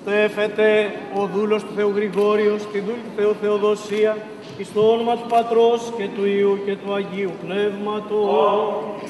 Στέφεται ο δούλος του Θεού Γρηγόριος, την δούλη του Θεού Θεοδοσία, εις το όνομα του Πατρός και του Υιού και του Αγίου Πνεύματος.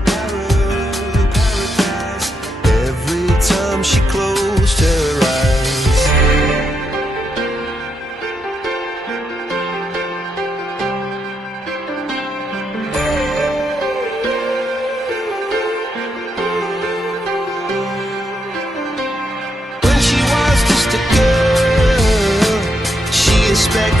mistake